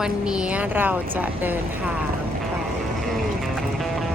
วันนี้เราจะเดินทางไปที่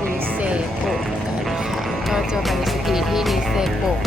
นิเซโกะกันค่ะก็จะไปสกีที่นิเซโกะ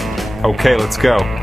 Okay, let's go.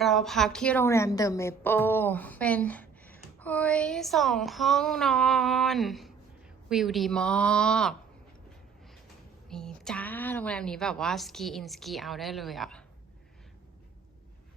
เราพักที่โรงแรมเดอะเมเปิลเป็นเฮ้ยสองห้องนอน วิวดีมากนี่จ้าโรงแรมนี้แบบว่าสกีอินสกีเอาได้เลยอะ่ะ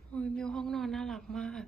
โอ้ยมิวห้องนอนน่ารักมาก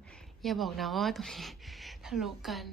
อย่าบอกนะว่าตรงนี้ทะลุกัน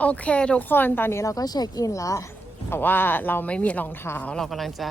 โอเคทุกคนตอนนี้เราก็เช็คอินแล้วแต่ว่าเราไม่มีรองเท้าเรากำลังจะ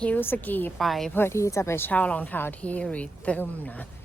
ฮิ้วสกีไปเพื่อที่จะไปเช่ารองเท้าที่ริทึมนะ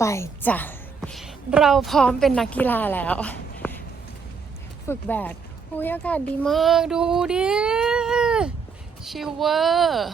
ไปจ้ะ เราพร้อมเป็นนักกีฬาแล้ว ฝึกแบดโอ้ยอากาศดีมากดูดิชิวเวอร์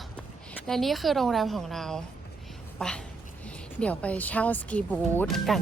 และนี่คือโรงแรมของเราไปะเดี๋ยวไปเช่าสกีบูทกัน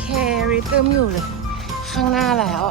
เคริทึมอยู่เลย ข้างหน้าแล้ว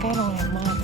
ใกล้โรงแรมมาก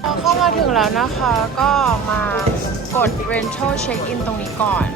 เราเข้ามาถึงแล้วนะคะ ก็มากด rental check in ตรงนี้ก่อน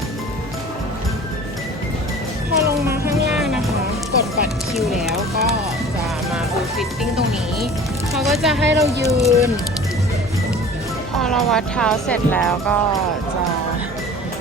พอลงมาข้างล่างนะคะ กดบัตรคิวแล้วก็จะมาบูฟิตติ้งตรงนี้ เขาก็จะให้เรายืน พอเราวัดเท้าเสร็จแล้วก็จะ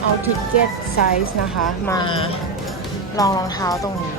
เอาทิกเก็ตไซส์นะคะ มาลองรองเท้าตรงนี้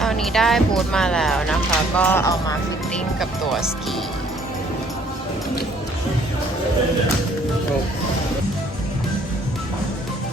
ตอนนี้ได้บูทมาแล้วนะคะ ก็เอามาฟิตติ้งกับตัวสกี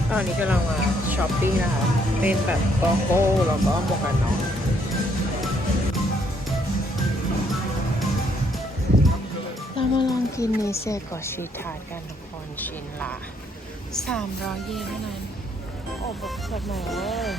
ตอนนี้กำลังมาช้อปปิ้งนะคะ เป็นแบบกอโก้แล้วก็หมวกกันน็อกเรามาลองกินเนเซโกะชีทากันทุกค นชิ้นละ 300 เยนเท่านั้น โอ้แบบสดใหม่เลย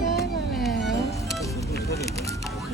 ได้มาแล้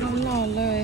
วร้อนๆเลย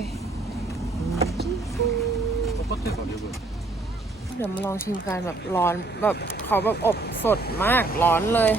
เดี๋ยวมาลองชิมกันแบบร้อนแบบเขาแบบอบสดมากร้อนเลย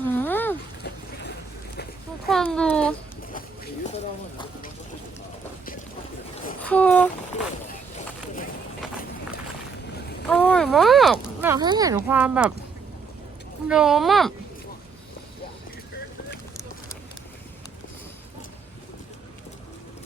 อืมทุกคนดูคืออร่อยมากอยากให้เห็นความแบบเยิ้มอะ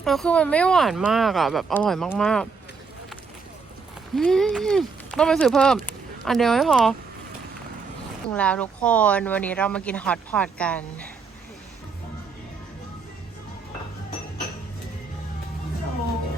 แล้วคือมันไม่หวานมากอะ แบบอร่อยมากๆอืมต้องไปซื้อเพิ่ม อันเดียวไม่พอ ถึงแล้วทุกคนวันนี้เรามากินฮอตพอตกัน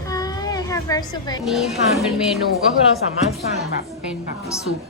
Hi have a soup นี่ค่ะเป็นเมนูก็คือเราสามารถสั่งแบบเป็นแบบซุป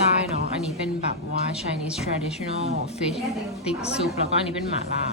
ได้เนาะ อันนี้เป็นแบบว่า Chinese traditional fish thick soup แล้วก็อันนี้เป็นหม่าล่า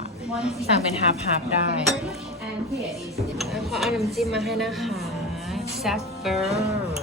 สั่งเป็นฮาร์ฟฮาร์ฟได้ แล้วเขาเอาน้ำจิ้มมาให้นะคะแซ่บเบอร์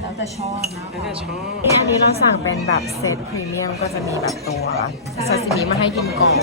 แล้วแต่ชอบนะแล้วแต่ชอบนี่อันนี้เราสั่งเป็นแบบเซตพรีเมียมก็จะมีแบบตัวซาซิมิมาให้กินก่อน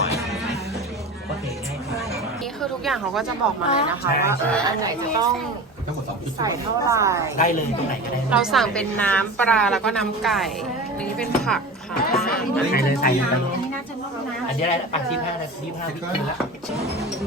นี่คือทุกอย่างเขาก็จะบอกมาเลยนะคะว่าเอออันไหนจะต้องใส่เท่าไหร่ ได้เลยตรงไหนก็ได้เราสั่งเป็นน้ำปลาแล้วก็น้ำไก่อันนี้เป็นผักค่ะใส่เลยใส่เลยอันนี้อะไรนะปักที่ห้านะที่ห้าวิกินแล้ว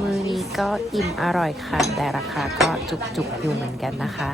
มือนี้ก็อิ่มอร่อยค่ะ แต่ราคาก็จุกๆอยู่เหมือนกันนะคะ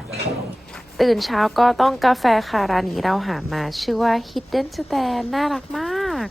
ตื่นเช้าก็ต้องกาแฟค่ะร้านนี้เราหามาชื่อว่า Hidden Stand น่ารักมาก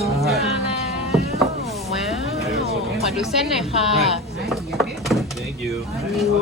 มาแล้วว้าวขอดูเส้นหน่อยค่ะ Thank you.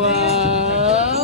ว้าว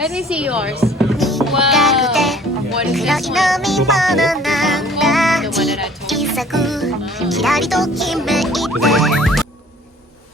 Let me see yours ว้า What is this one?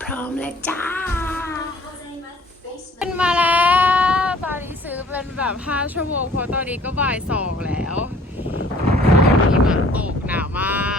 พร้อมเลยจ้า เป็นมาแล้วตอนนี้ซื้อเป็นแบบ 5 ชั่วโมงเพราะตอนนี้ก็บ่าย2แล้ว ก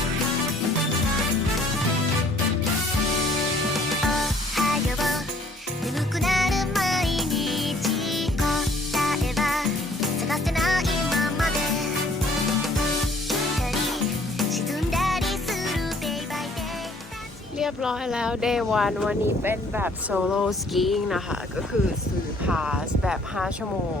รียบร้อยแล้ว day one วันนี้เป็นแบบโซโล่สกี i งนะคะ ก็คือซื้อพาสแบบ 5 ชั่วโมง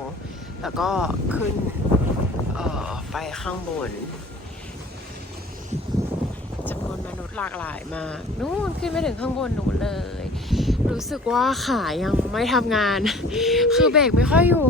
แล้วก็ขึ้นเอ่อไปข้างบนจำนวนมนุษย์หลากหลายมากนู่นขึ้นไปถึงข้างบนหนูเลย รู้สึกว่าขายังไม่ทำงาน คือเบรกไม่ค่อยอยู่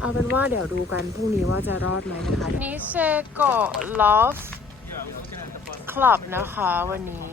เอาเป็นว่าเดี๋ยวดูกันพรุ่งนี้ว่าจะรอดไหมนะคะนี่เซโกะลอฟคลับนะคะวันนี้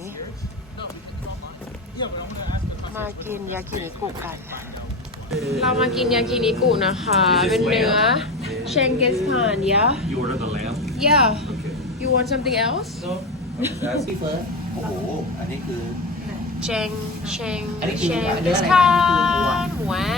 มากินยากินิกุกัน เรามากินยากินิกุนะคะ เป็นเนื้อเชงเกสพานยะ You ordered the lamb? yeah you want something else That's the first. โอ้โห อันนี้คือเชงเชงอันนี้คือเชงเนื้เกอสอะไรพานะนว้า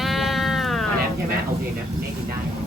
วแหลมใช่ไหมโอเคนะนี่กินได้ค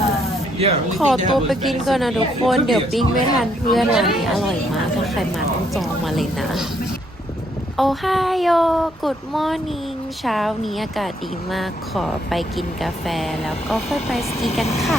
รับ ขอตัวไปกินก่อนนะทุกคน เดี๋ยวปิ้งไม่ทันเพื่อนร้านนี้อร่อยมากถ้าใครมาต้องจองมาเลยนะ โอไฮโอกูดมอร์นิ่งเช้านี้อากาศดีมากขอไปกินกาแฟแล้วก็ค่อยไปสกีกันค่ะ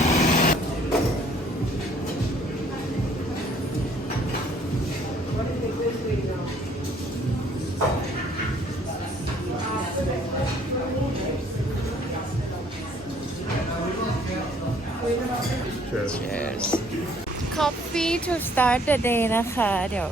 Coffee to start the day นะคะ เดี๋ยว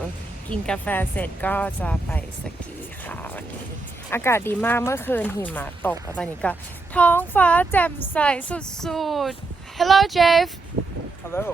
กินกาแฟเสร็จก็จะไปสกีค่ะวันนี้ อากาศดีมากเมื่อคืนหิมะตกแล้วตอนนี้ก็ท้องฟ้าแจ่มใสสุดๆ Hello Jeff Hello.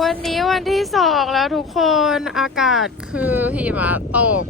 วันนี้วันที่สองแล้วทุกคนอากาศคือหิมะตก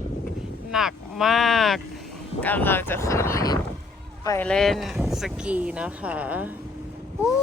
หนักมากกำลังจะขึ้นลิฟต์ ไปเล่นสกีนะคะอู้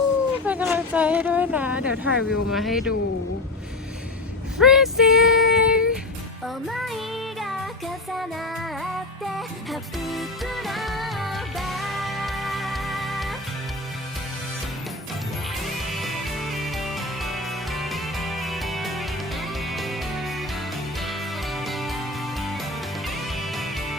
เป็นกำลังใจให้ด้วยนะ เดี๋ยวถ่ายวิวมาให้ดู freezing 思いが重なってハッピークラバ曖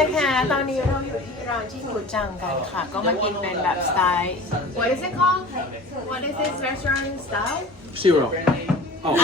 นะคะ ตอนนี้เราอยู่ที่ร้านที่กูจังกันค่ะ ก็มากินเป็นแบบสไตล์ What is it called What is this restaurant style Shiro.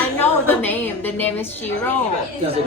I know the name the name is Shiro Just a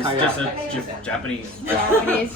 J- Japanese. Japanese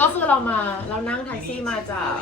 ก็คือเรามาเรานั่งแท็กซี่มาจาก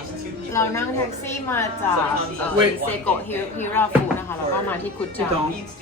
เรานั่งแท็กซี่มาจากเซโกะฮิราฟูนะคะแล้วก็มาที่กุจัง meets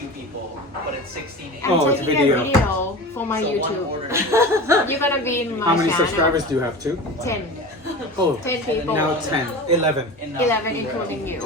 two people, but it's 16 I'm Oh, it's taking video. a video for my So one YouTube order. You're gonna be in my How many channel subscribers do you have? Two? 10 Oh, 10 people now 10. 11. In, uh, 11 including you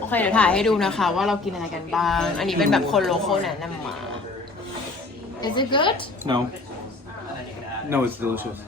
โอเค เดี๋ยวถ่ายให้ดูนะคะ ว่าเรากินอะไรกันบ้าง อันนี้เป็นแบบคนโลโก้แนะนำมา Is it good No. No, it's delicious.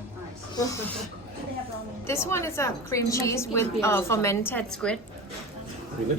This one is a cream cheese with uh, fermented squid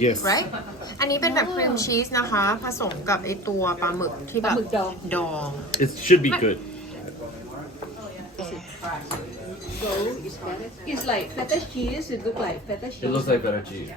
Yes. right อันนี้เป็นแบบครีมชีสนะคะ ผสมกับไอตัวปลาหมึกที่แบบดอง It should be good. It's like feta cheese. It looks like feta cheese. It looks like better cheese.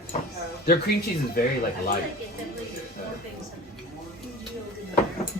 Their cream cheese is very like light.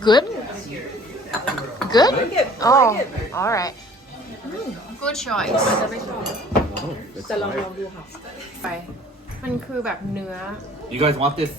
good good oh alright good choice จะไม่ชอบ Oh, that's จะลอง right. ลองดูค่ะ ไป มันคือแบบเนื้อ You guys want this?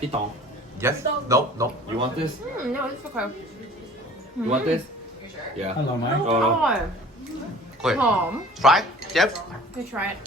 Pitong. Yes? Nope, nope. You want this? Hmm, no it's okay You want this? Yeah. Hello, Mike. อ Oh. ร่อย Quick. หอม Try, Jeff. Let me try it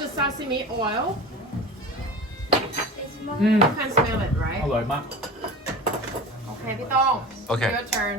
the sesame oil Mm. you can smell it right อร่อยมาก โอเคพี่ต้อง Okay. your turn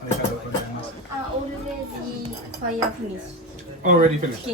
Uh, already fire finish. Already finished.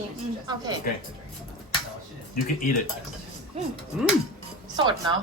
โอเค Okay. You can eat it. สดเนาะ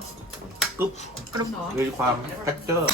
กรุ๊ปกรุบเนาะมีความ texture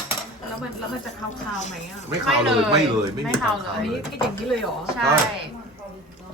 แล้วมันแล้วมันจะคาวๆไหมอะไม่คาวเลยไม่เลยไม่มีความไม่คาคาววอันเลนี้ยกินอย่างนี้เลยเหรอใช่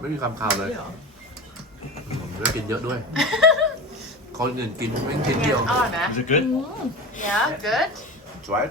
ไม่มีความคาวเลยอืมแล้วกินเยอะด้วยคนอื่นกินไม่กินเดียว อร่อยไหม Is it good? yeah good try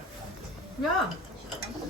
เนี่ยคน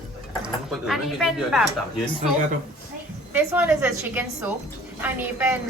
อื่นอันไม่นี้กินเป็นเดียวแบบสามชิ้นซุป this one is a chicken soup อันนี้เป็น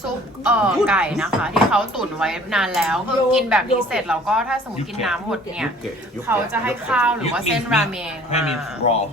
ซุปเอ่อไก่นะคะ ที่เขาตุ๋นไว้นานแล้วคือกินแบบนี้เสร็จแล้วก็ถ้าสมมติกินน้ำหมดเนี่ยยุกเกะยุกเกะเขาจะให้ข้าวหรือว่าเส้นราเมง I มา mean raw.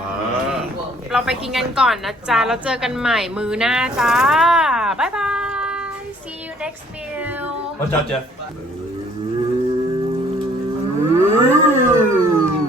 อ่าเราไปกินกันก่อนนะจ๊ะแล้วเจอกันใหม่มือหน้าจ้า บ๊ายบาย see you next meal Watch out, Jeff.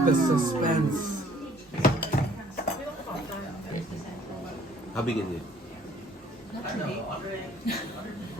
The suspense. How big is it?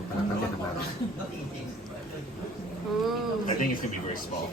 พนักงานจะทำงาน I think it's gonna be very small.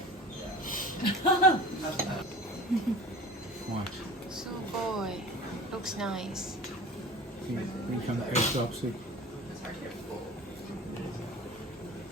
Watch. so boy looks nice We can egg chopstick.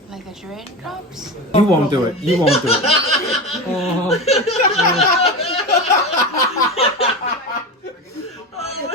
Like a drain drops You won't do it. You won't do it.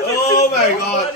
Oh my god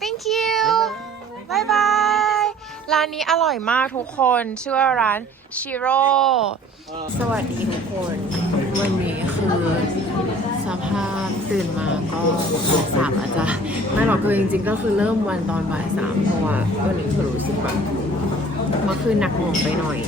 thank you บายบายร้านนี้อร่อยมากทุกคน ชื่อว่าร้านชิโร่สวัสดีทุกคน วันนี้คือสภาพตื่นมาก็บ่ายสามอาจจะ ไม่หรอกคือจริงๆ ก็คือเริ่มวันตอนบ่ายสามเพราะว่าวันนี้คือรู้สึกแบบเมื่อคืนหนักหน่วงไปหน่อย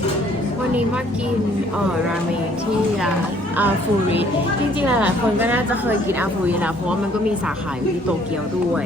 วันนี้มากินเอ่อราเมงที่ร้านอาฟูริจริงๆหลายๆคนก็น่าจะเคยกินอาฟูริแล้วเพราะว่ามันก็มีสาขาอยู่ที่โตเกียวด้วย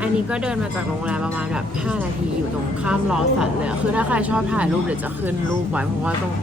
อันนี้ก็เดินมาจากโรงแรมประมาณแบบ 5 นาทีอยู่ตรงข้ามลอสันเลยคือถ้าใครชอบถ่ายรูปเดี๋ยวจะขึ้นรูปไว้เพราะว่าตรง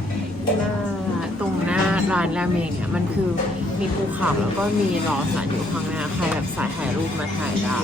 หน้าตรงหน้าร้านราเมงเนี่ยมันคือ มีภูเขาแล้วก็มีลอสันอยู่ข้างหน้าใครแบบสายถ่ายรูปมาถ่ายได้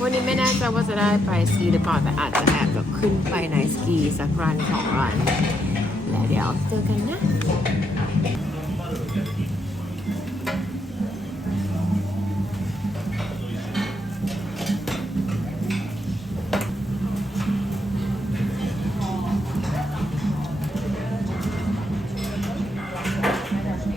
วันนี้ไม่แน่ใจว่าจะได้ไปสกีหรือเปล่าแต่อาจจะแอบแบบขึ้นไปในสกีสักรันของรันแล้วเดี๋ยวเจอกันนะ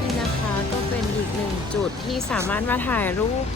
นี่นะคะก็เป็นอีกหนึ่งจุดที่สามารถมาถ่ายรูป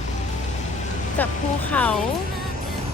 กับภูเขา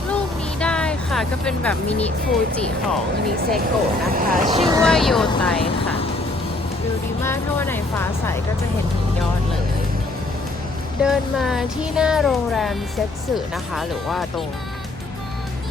ลูกนี้ได้ค่ะก็เป็นแบบมินิฟูจิของนิเซโกะนะคะ ชื่อว่าโยไตค่ะ ดีมากถ้าวันไหนฟ้าใสก็จะเห็นถึงยอดเลย เดินมาที่หน้าโรงแรมเซ็ตสึนะคะ หรือว่าตรง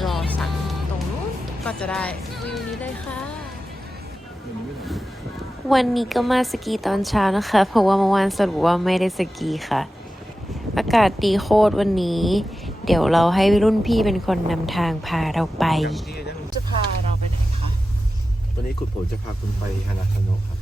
รอสันตรงนู้นก็จะได้วิวนี้เลยค่ะ วันนี้ก็มาสกีตอนเช้านะคะ เพราะว่าเมื่อวานสรุปว่าไม่ได้สกีค่ะ อากาศดีโคตรวันนี้ เดี๋ยวเราให้รุ่นพี่เป็นคนนำทางพาเราไป จะพาเราไปไหนคะวันนี้คุณผมจะพาคุณไปฮานาคาโนะครับ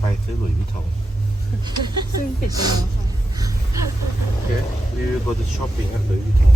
ไปซื้อหลุยส์วิตตอง ซึ่งปิดไปแล้วค่ะโอเค we will go to shopping at Louis Vuitton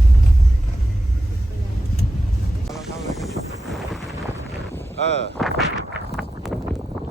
เออ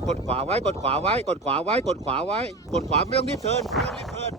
กดขวาไว้กดขวาไว้กดขวาไว้กดขวาไว้กดขวาไม่ต้องรีบเทิร์นไม่ต้องรีบเทิร์น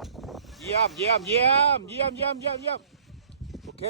เยี่ยมเยี่ยมเยี่ยมเยี่ยมเยี่ยมเยี่ยมเยี่ยมโอเค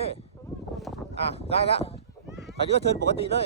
อะได้แล้วคราวนี้ก็เทิร์นปกติเลย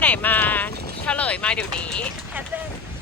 ไปไหนมาเฉลยมาเดี๋ยวนี้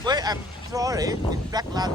Wait I'm sorry it's black land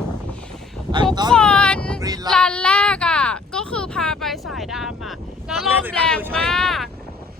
ทุกคน Green land ร้านแรกอะ ก็คือพาไปสายดำอะ แล้วลมแรงมาก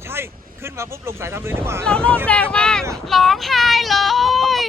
ใช่ ขึ้นมาปุ๊บลงสายดำเลยดีกว่าแล้วลมแรงมาก ร้องไห้เลย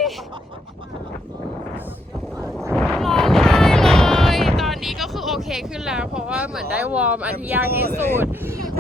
ร้องไห้เลย ตอนนี้ก็คือโอเคขึ้นแล้ว เพราะว่าเหมือนได้วอร์มอันที่ยากที่สุด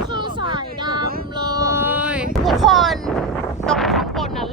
คือสายดำเลย ทุกคนตรงข้างบนนั้น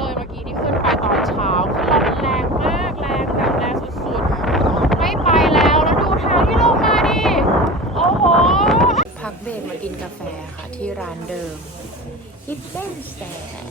เลยเมื่อกี้ที่ขึ้นไปตอนเช้าคือลมแรงมากแรงแบบแรงสุดๆ ไม่ไปแล้วแล้วดูทางที่ลงมาดิ โอ้โห พักเบรกมากินกาแฟค่ะที่ร้านเดิม Hidden Stand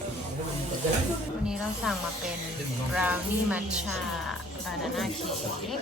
วันนี้เราสั่งมาเป็นบราวนี่มัทฉะบานาน่าเค้ก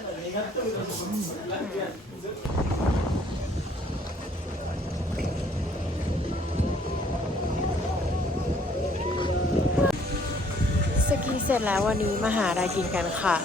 เสร็จแล้ววันนี้มาหาอะไรกินกันค่ะ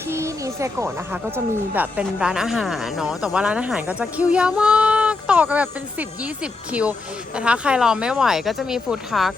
ที่นิเซโกะนะคะก็จะมีแบบเป็นร้านอาหารเนาะแต่ว่าร้านอาหารก็จะคิวยาวมากต่อกันแบบเป็น 10 20 คิว แต่ถ้าใครรอไม่ไหวก็จะมีฟู้ดทัก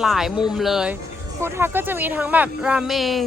หลายมุมเลยฟู้ดทักก็จะมีทั้งแบบราเมง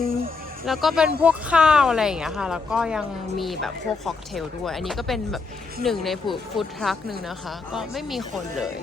แล้วก็เป็นพวกข้าวอะไรอย่างเงี้ยค่ะ แล้วก็ยังมีแบบพวกค็อกเทลด้วย อันนี้ก็เป็นแบบหนึ่งในฟู้ดทักหนึ่งนะคะ ก็ไม่มีคนเลย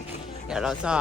เดี๋ยวเราจะ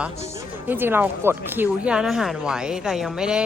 จริงๆเรากดคิวที่ร้านอาหารไว้ แต่ยังไม่ได้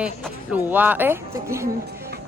รู้ว่า เอ๊ะ จะกิน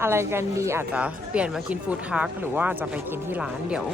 อะไรกันดีอาจจะเปลี่ยนมากินฟู้ดทักหรือว่าจะไปกินที่ร้านเดี๋ยว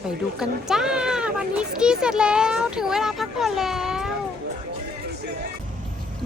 ไปดูกันจ้า วันนี้สกีเสร็จแล้ว ถึงเวลาพักผ่อนแล้ว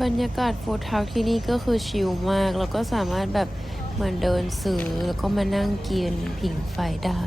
บรรยากาศฟู้ดทักที่นี่ก็คือชิลมาก แล้วก็สามารถแบบเหมือนเดินซื้อแล้วก็มานั่งกินผิงไฟได้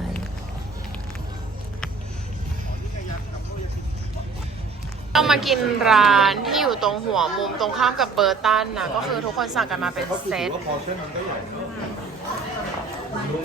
เรามากินร้านที่อยู่ตรงหัวมุมตรงข้ามกับเบอร์ตันนะ ก็คือทุกคนสั่งกันมาเป็นเซต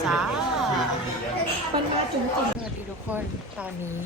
จ้าปันมาจุ๋มจิ๋มสวัสดีทุกคนตอนนี้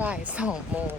บ่ายสองโมง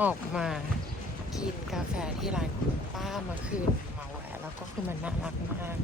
ออกมากินกาแฟที่ร้านคุณป้ามาคืนมาแวะแล้วก็คือมันน่ารักมาก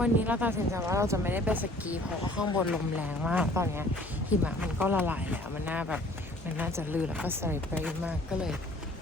วันนี้เราตัดสินใจว่าเราจะไม่ได้ไปสกีเพราะว่าข้างบนลมแรงมากตอนนี้หิมะมันก็ละลายแล้วมันน่าแบบมันน่าจะลื่นแล้วก็สไลเปอร์มากก็เลย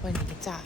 วันนี้จะ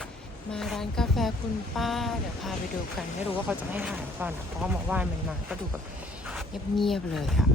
มาร้านกาแฟคุณป้า เดี๋ยวพาไปดูกัน ไม่รู้ว่าเขาจะให้ถ่ายรือเปล่านะเพราะว่าเมื่อวานมันมาก็ดูแบบเงียบๆเลยค่ะ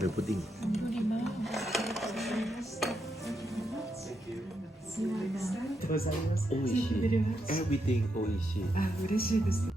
คาราเมลพุดดิ้ง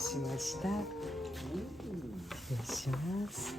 しました。失礼します。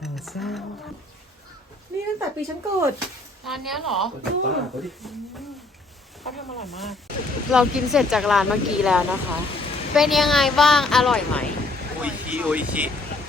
どうぞ。 นี่ตั้งแต่ปีฉันเกิด ร้านเนี้ยเหรอเขาทำอร่อยมาก เรากินเสร็จจากร้านเมื่อกี้แล้วนะคะ เป็นยังไงบ้าง อร่อยไหม โอ้ยชิโอ้ยชิ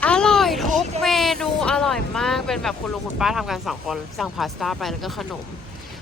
อร่อยทุกเมนูอร่อยมาก เป็นแบบคุณลุงคุณป้าทำกันสองคน สั่งพาสต้าไปแล้วก็ขนม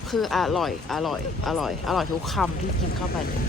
คืออร่อย อร่อย อร่อย อร่อยทุกคำที่กินเข้าไปเลย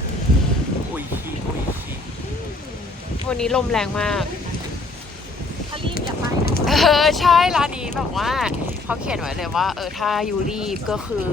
วันนี้ลมแรงมากถ้ารีบอย่าไปเออใช่ร้านนี้แบบว่าเขาเขียนไว้เลยว่า เออถ้ายูรีบก็คือ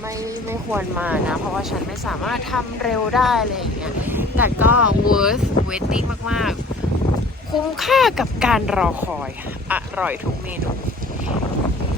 ไม่ไม่ควรมานะ เพราะว่าฉันไม่สามารถทำเร็วได้อะไรอย่างเงี้ยแต่ก็ worth waiting มากๆ คุ้มค่ากับการรอคอยอร่อยทุกเมนู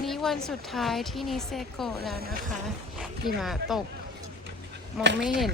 นี่วันสุดท้ายที่นิเซโกะแล้วนะคะหิมะตก มองไม่เห็น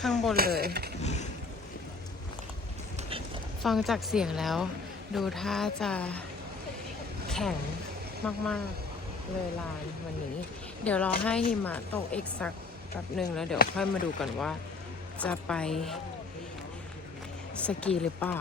ข้างบนเลย ฟังจากเสียงแล้ว ดูท่าจะแข็งมาก ๆ เลยลานวันนี้ เดี๋ยวรอให้หิมะตกอีกสักแป๊บหนึ่งแล้วเดี๋ยวค่อยมาดูกันว่าจะไปสกีหรือเปล่า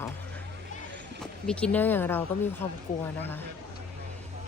beginner อย่างเราก็มีความกลัวนะคะ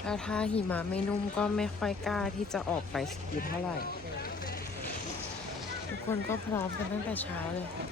แล้วถ้าหิมะไม่นุ่มก็ไม่ค่อยกล้าที่จะออกไปสกีเท่าไหร่ ทุกคนก็พร้อมกันตั้งแต่เช้าเลยค่ะ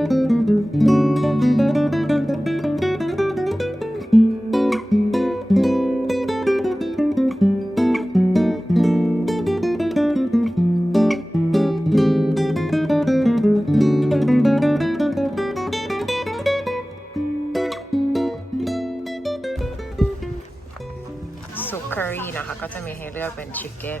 chicken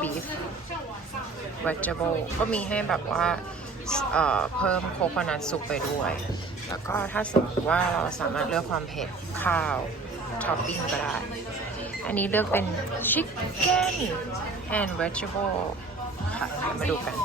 beef vegetable ก็มีให้แบบว่าเอ่อเพิ่มโคโคนัทซุปไปด้วย แล้วก็ถ้าสมมติว่าเราสามารถเลือกความเผ็ดข้าวท็อปปิ้งก็ได้ อันนี้เลือกเป็น chicken and vegetable ค่ะเดี๋ยวมาดูกัน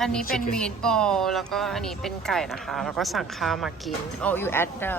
อันนี้เป็น meatball แล้วก็อันนี้เป็นไก่นะคะ แล้วก็สั่งข้าวมากิน oh you add the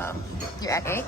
you add egg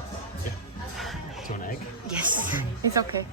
Do you want egg? Yes, it's okay.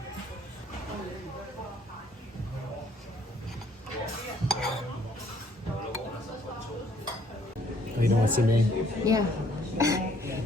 Oh, you don't want to see me? Yeah.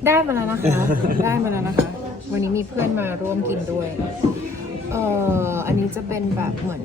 ได้มาแล้วนะคะ ได้มาแล้วนะคะ วันนี้มีเพื่อนมาร่วมกินด้วย เอ่อ อันนี้จะเป็นแบบเหมือน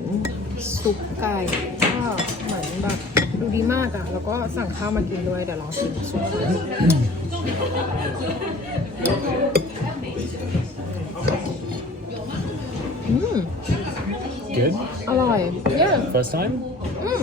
ซุปไก่ก็เหมือนแบบดูดีมากอะแล้วก็สั่งข้าวมากินด้วย เดี๋ยวลองชิมซุปก่อนอืม Good. อร่อย yeah First time? อืม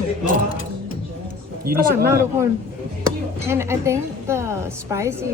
You อ need ร่อย to- มากทุกคน and I think the spicy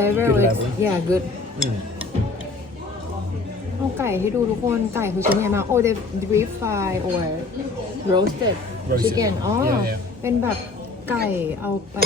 level Good is level. yeah good อืมเอาไก่ให้ดูทุกคน ไก่คือชิ้นใหญ่มาก oh they deep fry or roasted Roasted. chicken อ๋อ Yeah, yeah. เป็นแบบไก่เอาไป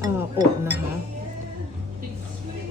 เอ่ออบนะคะ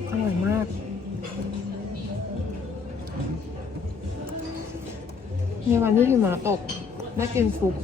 อร่อยมาก ในวันที่หิมะตก ได้กินซุป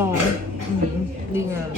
ร้อนๆอื้อหือดีงาม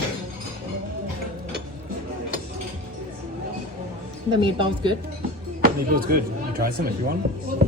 The meatball's good. Meatball's good. You try some if you want.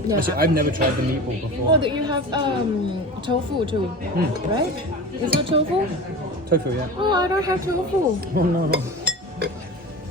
Yeah. Actually, I've never tried the meatball Oh, before. do you have um tofu too, right? Is that tofu? Tofu, yeah. Oh, I don't have tofu. Oh no.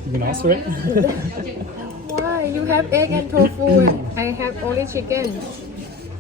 You can ask for it. Why? You have egg and tofu. I have only chicken.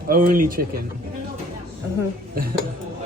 Only chicken. Uh-huh.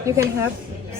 You can have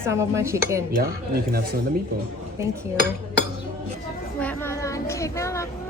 some of my chicken. Yeah, you can have some of the meatball. Thank you. แวะมาร้านเค้กน่ารักมาก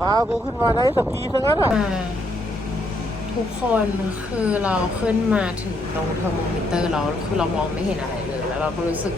พากูขึ้นมาได้สกีซะงั้นอะ ทุกคนคือเราขึ้นมาถึงตรงเทอร์โมมิเตอร์แล้วคือเรามองไม่เห็นอะไรเลย แล้วเราก็รู้สึก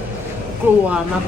กลัว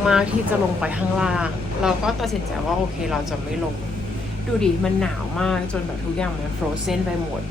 มาก ๆ ที่จะลงไปข้างล่าง เราก็ตัดสินใจว่าโอเคเราจะไม่ลง ดูดิมันหนาวมากจนแบบทุกอย่างมันฟรอเซนไปหมด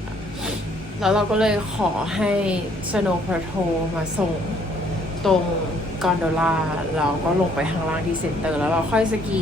แล้วเราก็เลยขอให้ Snow Patrol มาส่งตรงกอนโดล่าเราก็ลงไปข้างล่างที่เซ็นเตอร์ แล้วเราค่อยสกี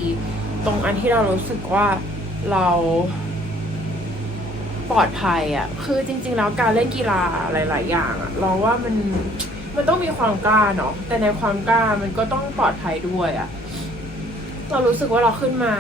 ตรงอันที่เรารู้สึกว่า เราปลอดภัยอะ่ะ คือจริง ๆ แล้วการเล่นกีฬาหลาย ๆ อย่างอะเราว่ามันมันต้องมีความกล้าเนาะแต่ในความกล้ามันก็ต้องปลอดภัยด้วยอะ่ะ เรารู้สึกว่าเราขึ้นมา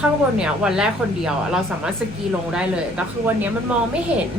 ข้างบนเนี่ยวันแรกคนเดียวอะเราสามารถสกีลงได้เลย แต่คือวันเนี้ยมันมองไม่เห็น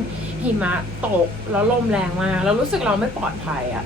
หิมะตกแล้วลมแรงมากเรารู้สึกเราไม่ปลอดภัยอะ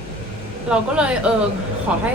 เราก็เลยเออขอให้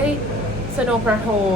Snow Patrol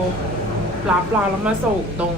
รับเราแล้วมาส่งตรง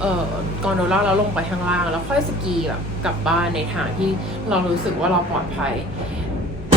เอ่อกอนโดล่าแล้วลงไปข้างล่าง แล้วค่อยสกีแบบกลับบ้านในทางที่เรารู้สึกว่าเราปลอดภัย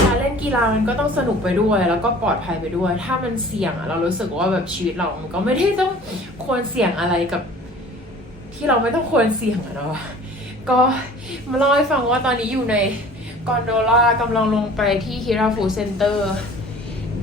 การเล่นกีฬามันก็ต้องสนุกไปด้วย แล้วก็ปลอดภัยไปด้วย ถ้ามันเสี่ยงอะเรารู้สึกว่าแบบชีวิตเรา มันก็ไม่ได้ต้องควรเสี่ยงอะไรกับ ที่เราไม่ต้องควรเสี่ยงอะเนาะก็มาเล่าให้ฟังว่าตอนนี้อยู่ในกอนโดล่ากำลังลงไปที่ฮิราฟูเซ็นเตอร์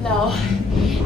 แล้ว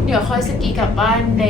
เดี๋ยวค่อยสกีกลับบ้านใน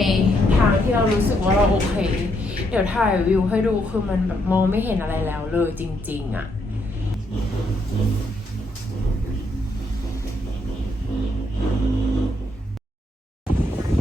ทางที่เรารู้สึกว่าเราโอเค เดี๋ยวถ่ายวิวให้ดูคือมันแบบมองไม่เห็นอะไรแล้วเลยจริง ๆอะ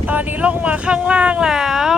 ตอนนี้ลงมาข้างล่างแล้ว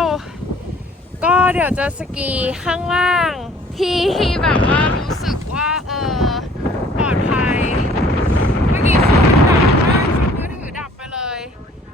ก็เดี๋ยวจะสกีข้างล่าง ที่ที่แบบว่ารู้สึกว่าเออปลอดภัย เมื่อกี้คือมันดับมากค่ะมือถือดับไปเลย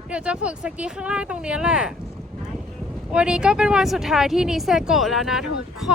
เดี๋ยวจะฝึกสกีข้างล่างตรงนี้แหละ วันนี้ก็เป็นวันสุดท้ายที่นิเซโกะแล้วนะทุกค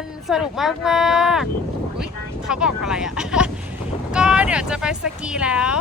น สนุกมากมากๆเขาบอกอะไรอะก็เดี๋ยวจะไปสกีแล้ว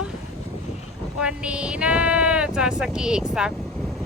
วันนี้น่าจะสกีอีกสัก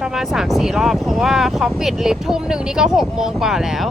ประมาณ3-4 รอบ เพราะว่าเขาปิดลิฟต์ทุ่มหนึ่งนี่ก็6โมงกว่าแล้ว